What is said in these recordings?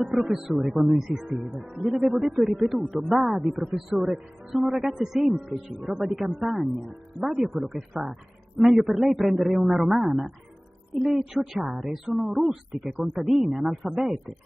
Al professore, quando insisteva, gliel'avevo detto e ripetuto, badi, professore, sono ragazze semplici, roba di campagna, badi a quello che fa, meglio per lei prendere una romana. Le ciociare sono rustiche, contadine, analfabete.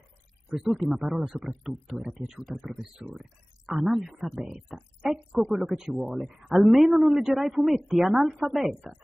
Quest'ultima parola soprattutto era piaciuta al professore. Analfabeta, ecco quello che ci vuole, almeno non leggerai fumetti, analfabeta.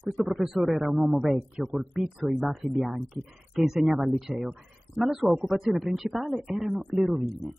Questo professore era un uomo vecchio, col pizzo e i baffi bianchi, che insegnava al liceo ma la sua occupazione principale erano le rovine.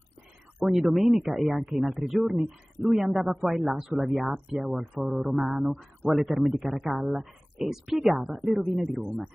Ogni domenica e anche in altri giorni lui andava qua e là sulla via Appia o al Foro Romano o alle terme di Caracalla e spiegava le rovine di Roma.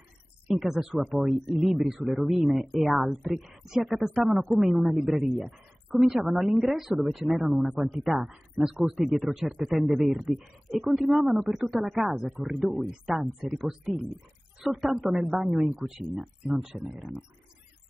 In casa sua poi i libri sulle rovine e altri si accatastavano come in una libreria. Cominciavano all'ingresso dove ce n'erano una quantità, nascosti dietro certe tende verdi, e continuavano per tutta la casa, corridoi, stanze, ripostigli. Soltanto nel bagno e in cucina non ce n'erano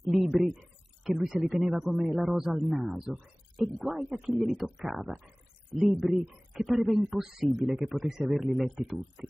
libri che lui se li teneva come la rosa al naso e guai a chi glieli toccava, libri che pareva impossibile che potesse averli letti tutti.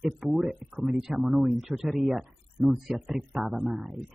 Eppure, come diciamo noi in ciociaria, non si attrippava mai.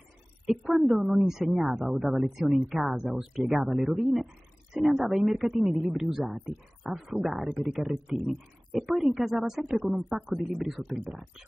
E quando non insegnava o dava lezioni in casa o spiegava le rovine, se ne andava ai mercatini di libri usati a frugare per i carrettini e poi rincasava sempre con un pacco di libri sotto il braccio.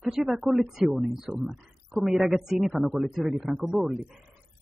Faceva collezione, insomma, come i ragazzini fanno collezione di francobolli,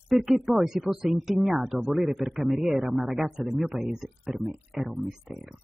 perché poi si fosse impegnato a volere per cameriera una ragazza del mio paese, per me era un mistero.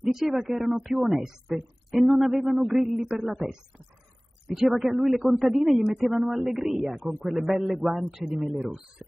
Diceva che erano più oneste e non avevano grilli per la testa. Diceva che a lui le contadine gli mettevano allegria con quelle belle guance di mele rosse.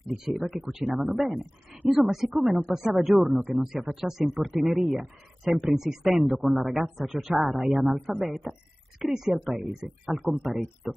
Diceva che cucinavano bene. Insomma, siccome non passava giorno che non si affacciasse in portineria, sempre insistendo con la ragazza ciociara e analfabeta, scrissi al paese, al comparetto,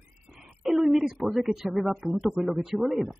e lui mi rispose che ci aveva appunto quello che ci voleva,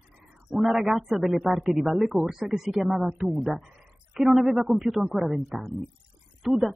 una ragazza delle parti di Valle Corsa che si chiamava Tuda, che non aveva compiuto ancora vent'anni. Tuda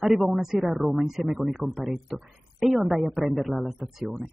arrivò una sera a Roma insieme con il comparetto e io andai a prenderla alla stazione.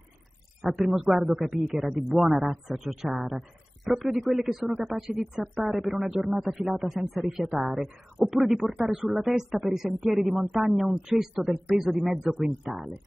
Al primo sguardo capii che era di buona razza ciociara, proprio di quelle che sono capaci di zappare per una giornata filata senza rifiatare, oppure di portare sulla testa per i sentieri di montagna un cesto del peso di mezzo quintale.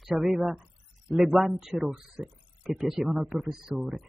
Ci aveva le guance rosse che piacevano al professore,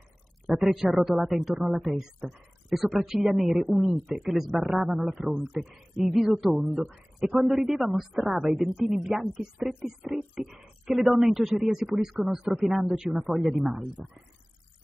la treccia arrotolata intorno alla testa, le sopracciglia nere unite che le sbarravano la fronte, il viso tondo e quando rideva mostrava i dentini bianchi stretti stretti che le donne in cioceria si puliscono strofinandoci una foglia di malva.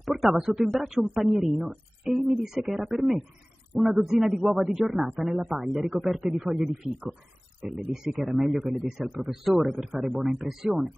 Portava sotto il braccio un panierino e mi disse che era per me, una dozzina di uova di giornata nella paglia ricoperte di foglie di fico. E le dissi che era meglio che le desse al professore per fare buona impressione.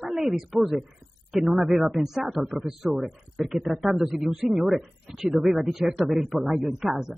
Ma lei rispose che non aveva pensato al professore, perché trattandosi di un signore ci doveva di certo avere il pollaio in casa.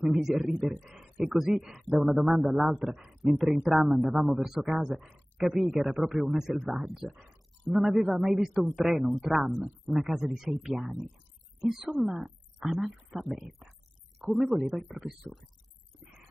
Mi misi a ridere e così, da una domanda all'altra, mentre in tram andavamo verso casa, capii che era proprio una selvaggia. Non aveva mai visto un treno, un tram, una casa di sei piani. Insomma, analfabeta, come voleva il professore.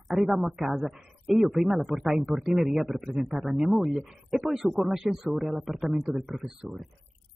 Arrivammo a casa e io prima la portai in portineria per presentarla a mia moglie e poi su con l'ascensore all'appartamento del professore.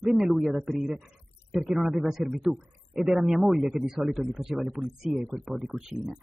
Venne lui ad aprire perché non aveva servitù ed era mia moglie che di solito gli faceva le pulizie e quel po' di cucina.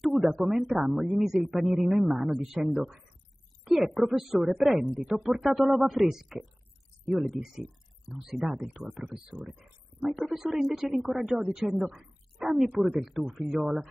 Tuda, come entrammo, gli mise il panierino in mano dicendo «Ti è, professore, prendi, t'ho portato l'ova fresche». Io le dissi «Non si dà del tu al professore». Ma il professore invece l'incoraggiò dicendo «Dammi pure del tu, figliola».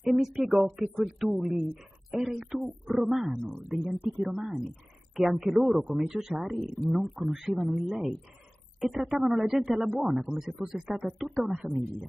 E mi spiegò che quel tu lì era il tu romano, degli antichi romani, che anche loro, come i ciociari, non conoscevano il lei e trattavano la gente alla buona, come se fosse stata tutta una famiglia.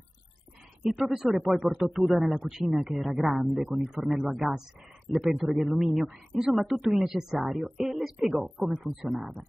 Il professore poi portò Tuda nella cucina che era grande, con il fornello a gas, le pentole di alluminio, insomma tutto il necessario, e le spiegò come funzionava.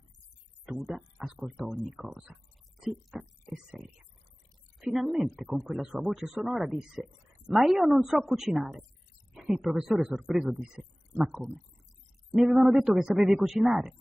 Tuda ascoltò ogni cosa, zitta e seria. Finalmente, con quella sua voce sonora, disse «Ma io non so cucinare». Il professore sorpreso disse, ma come? Mi avevano detto che sapevi cucinare.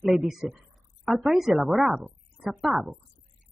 Lei disse, al paese lavoravo, zappavo.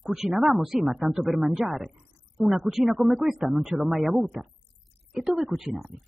Cucinavamo, sì, ma tanto per mangiare. Una cucina come questa non ce l'ho mai avuta. E dove cucinavi?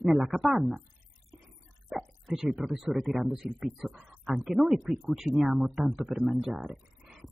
Nella capanna. Beh, fece il professore tirandosi il pizzo, anche noi qui cuciniamo tanto per mangiare.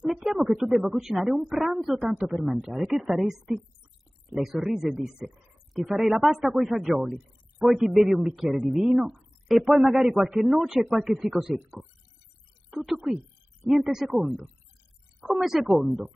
Mettiamo che tu debba cucinare un pranzo tanto per mangiare. Che faresti? Lei sorrise e disse, ti farei la pasta coi fagioli, poi ti bevi un bicchiere di vino e poi magari qualche noce e qualche fico secco. Tutto qui, niente secondo. Come secondo?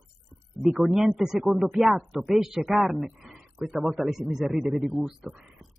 Dico niente secondo piatto, pesce, carne. Questa volta lei si mise a ridere di gusto.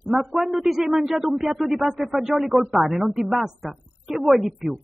Ma quando ti sei mangiato un piatto di pasta e fagioli col pane, non ti basta? Che vuoi di più?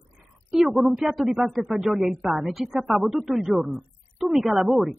Io con un piatto di pasta e fagioli e il pane ci zappavo tutto il giorno. Tu mica lavori.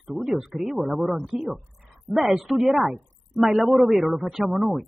Studio, scrivo, lavoro anch'io. Beh, studierai, ma il lavoro vero lo facciamo noi.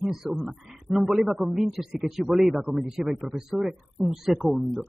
Insomma, non voleva convincersi che ci voleva, come diceva il professore, un secondo.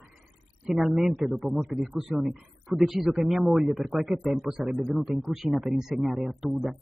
Finalmente, dopo molte discussioni, fu deciso che mia moglie per qualche tempo sarebbe venuta in cucina per insegnare a Tuda.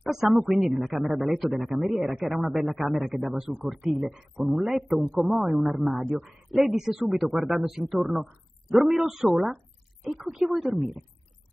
Passammo quindi nella camera da letto della cameriera, che era una bella camera che dava sul cortile, con un letto, un comò e un armadio. Lei disse subito, guardandosi intorno, dormirò sola? E con chi vuoi dormire?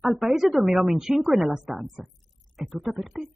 Al paese dormivamo in cinque nella stanza. È tutta per te.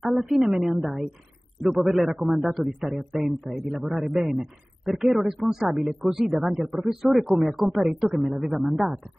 Alla fine me ne andai, dopo averle raccomandato di stare attenta e di lavorare bene, perché ero responsabile così davanti al professore come al comparetto che me l'aveva mandata.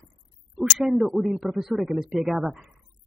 Uscendo udì il professore che le spiegava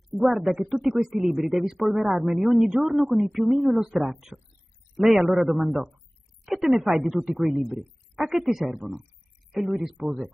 Guarda che tutti questi libri devi spolverarmeli ogni giorno con il piumino e lo straccio. Lei allora domandò, che te ne fai di tutti quei libri? A che ti servono? E lui rispose,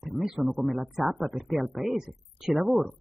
per me sono come la zappa per te al paese, ci lavoro.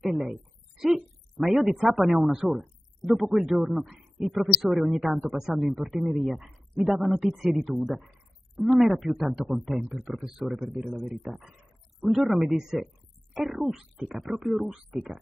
E lei, sì, ma io di zappa ne ho una sola. Dopo quel giorno, il professore ogni tanto passando in portineria mi dava notizie di Tuda. Non era più tanto contento il professore, per dire la verità. Un giorno mi disse, è rustica, proprio rustica.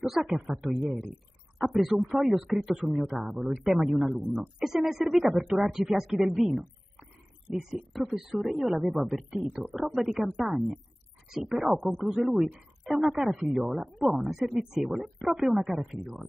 Lo sa che ha fatto ieri? Ha preso un foglio scritto sul mio tavolo, il tema di un alunno, e se ne è servita per turarci i fiaschi del vino. Dissi, professore, io l'avevo avvertito, roba di campagna. Sì, però, concluse lui, è una cara figliuola, buona, servizievole, proprio una cara figliuola.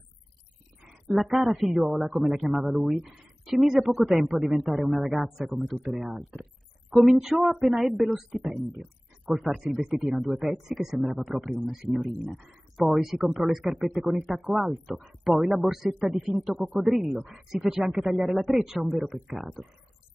La cara figliuola, come la chiamava lui, ci mise poco tempo a diventare una ragazza come tutte le altre. Cominciò appena ebbe lo stipendio col farsi il vestitino a due pezzi che sembrava proprio una signorina. Poi si comprò le scarpette con il tacco alto, poi la borsetta di finto coccodrillo, si fece anche tagliare la treccia, un vero peccato.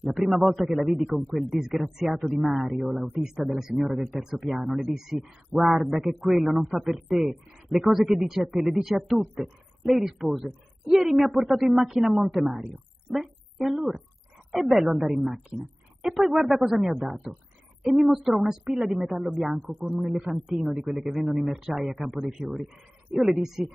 La prima volta che la vidi con quel disgraziato di Mario, l'autista della signora del terzo piano, le dissi «Guarda che quello non fa per te, le cose che dice a te le dice a tutte». Lei rispose «Ieri mi ha portato in macchina a Monte Mario». Beh, e allora? È bello andare in macchina. E poi guarda cosa mi ha dato e mi mostrò una spilla di metallo bianco con un elefantino di quelle che vendono i merciai a Campo dei Fiori. Io le dissi,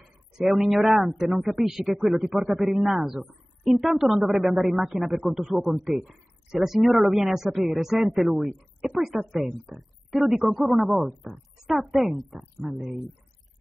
sei un ignorante, non capisci che quello ti porta per il naso. Intanto non dovrebbe andare in macchina per conto suo con te. Se la signora lo viene a sapere, sente lui. E poi sta attenta. Te lo dico ancora una volta. Sta attenta. Ma lei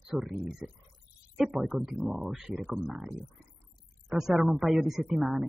sorrise. E poi continuò a uscire con Mario. Passarono un paio di settimane.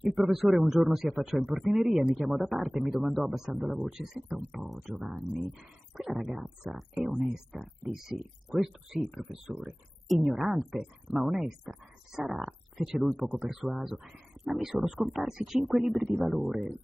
Il professore un giorno si affacciò in portineria, mi chiamò da parte e mi domandò abbassando la voce, senta un po', Giovanni, quella ragazza è onesta? Dissi, questo sì, professore, ignorante, ma onesta. Sarà, fece lui poco persuaso, ma mi sono scomparsi cinque libri di valore.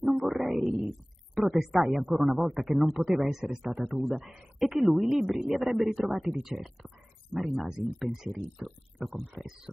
Non vorrei... Protestai ancora una volta che non poteva essere stata Tuda e che lui i libri li avrebbe ritrovati di certo, ma rimasi impensierito, lo confesso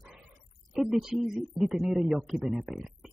e decisi di tenere gli occhi bene aperti.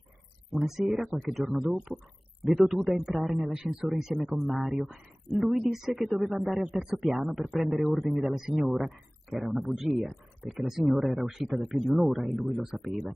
Una sera, qualche giorno dopo, vedo Tuda entrare nell'ascensore insieme con Mario. Lui disse che doveva andare al terzo piano per prendere ordini dalla signora, che era una bugia, perché la signora era uscita da più di un'ora e lui lo sapeva.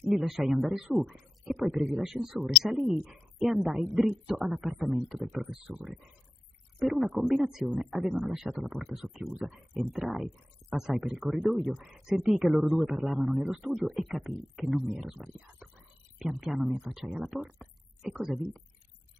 Li lasciai andare su e poi presi l'ascensore, salii e andai dritto all'appartamento del professore. Per una combinazione avevano lasciato la porta socchiusa. Entrai, passai per il corridoio, sentii che loro due parlavano nello studio e capii che non mi ero sbagliato. Pian piano mi affacciai alla porta e cosa vidi?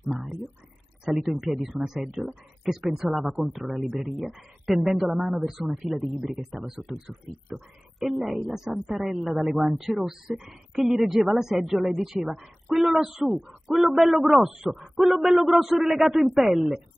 Mario, salito in piedi su una seggiola, che spenzolava contro la libreria, tendendo la mano verso una fila di libri che stava sotto il soffitto, e lei, la santarella dalle guance rosse, che gli reggeva la seggiola e diceva «Quello lassù, quello bello grosso, quello bello grosso rilegato in pelle!»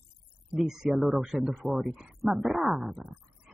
Dissi allora uscendo fuori. Ma brava,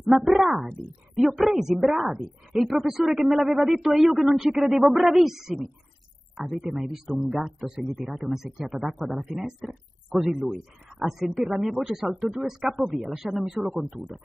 ma bravi, vi ho presi, bravi. E il professore che me l'aveva detto e io che non ci credevo, bravissimi. Avete mai visto un gatto se gli tirate una secchiata d'acqua dalla finestra? Così lui, a sentir la mia voce, salto giù e scappo via, lasciandomi solo con Tuda.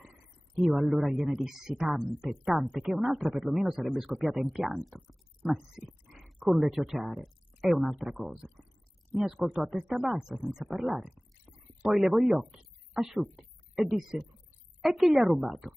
Io allora gliene dissi tante, tante, che un'altra perlomeno sarebbe scoppiata in pianto. Ma sì, con le ciociare, è un'altra cosa. Mi ascoltò a testa bassa, senza parlare. Poi levò gli occhi, asciutti, e disse, e chi gli ha rubato?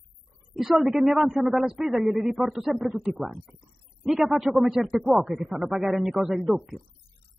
I soldi che mi avanzano dalla spesa glieli riporto sempre tutti quanti. Mica faccio come certe cuoche che fanno pagare ogni cosa il doppio.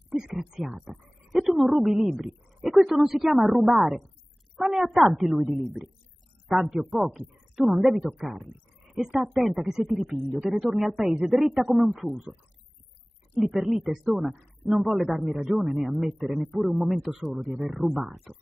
Disgraziata, e tu non rubi i libri, e questo non si chiama rubare. Ma ne ha tanti lui di libri. Tanti o pochi, tu non devi toccarli. E sta attenta che se ti ripiglio te ne torni al paese dritta come un fuso. Lì per lì Testona non volle darmi ragione né ammettere neppure un momento solo di aver rubato.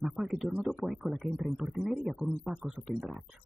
Ma qualche giorno dopo eccola che entra in portineria con un pacco sotto il braccio.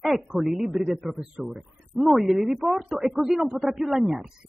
Eccoli i libri del professore. Moglie li riporto e così non potrà più lagnarsi.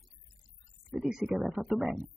Le dissi che aveva fatto bene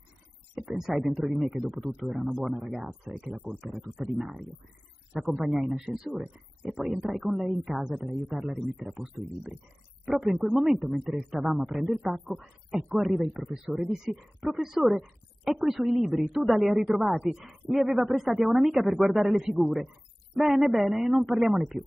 e pensai dentro di me che dopo tutto era una buona ragazza e che la colpa era tutta di Mario. L'accompagnai in ascensore e poi entrai con lei in casa per aiutarla a rimettere a posto i libri. Proprio in quel momento, mentre stavamo aprendo il pacco, ecco arriva il professore. Dissi, professore, ecco i suoi libri, tu da li ha ritrovati. Li aveva prestati a un'amica per guardare le figure. Bene, bene, non parliamone più.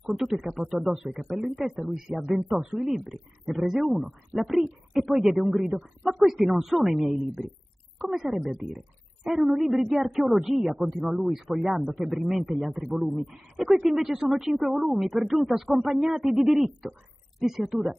Con tutto il cappotto addosso e il cappello in testa, lui si avventò sui libri, ne prese uno, l'aprì e poi diede un grido. Ma questi non sono i miei libri. Come sarebbe a dire? Erano libri di archeologia, continuò lui sfogliando febbrilmente gli altri volumi, e questi invece sono cinque volumi, per giunta scompagnati di diritto. Disse a Tuda,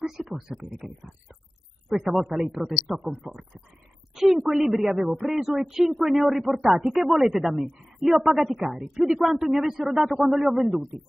ma si può sapere che hai fatto? Questa volta lei protestò con forza. Cinque libri avevo preso e cinque ne ho riportati. Che volete da me? Li ho pagati cari, più di quanto mi avessero dato quando li ho venduti.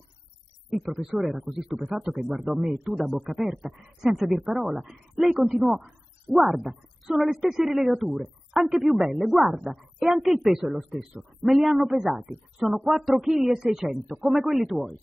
Il professore era così stupefatto che guardò me e Tuda a bocca aperta, senza dir parola. Lei continuò, guarda, sono le stesse rilegature, anche più belle, guarda, e anche il peso è lo stesso. Me li hanno pesati, sono 4 kg e 600, come quelli tuoi.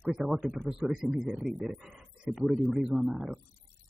Questa volta il professore si mise a ridere, seppure di un riso amaro.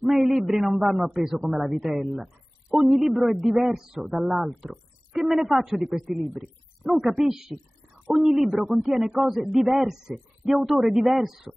Ma i libri non vanno a peso come la vitella. Ogni libro è diverso dall'altro. Che me ne faccio di questi libri? Non capisci? Ogni libro contiene cose diverse, di autore diverso.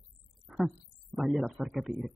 Vagliela a far capire,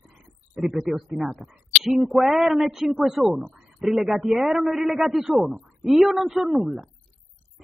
ripeté ostinata. Cinque erano e cinque sono. Rilegati erano e rilegati sono. Io non so nulla.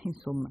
Insomma,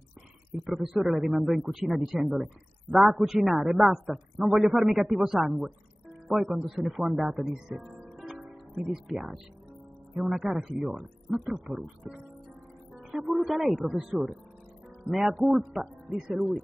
il professore la rimandò in cucina dicendole va a cucinare, basta, non voglio farmi cattivo sangue. Poi quando se ne fu andata disse mi dispiace, è una cara figliuola, ma troppo rustica. L'ha voluta lei, professore. Mea culpa, disse lui.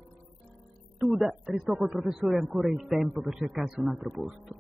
Tuda restò col professore ancora il tempo per cercarsi un altro posto.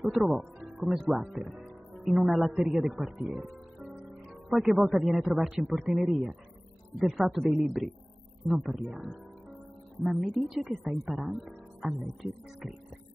Lo trovò, come sguattera, in una latteria del quartiere. Qualche volta viene a trovarci in portineria. Del fatto dei libri non parliamo. Ma mi dice che sta imparando a leggere e scrivere.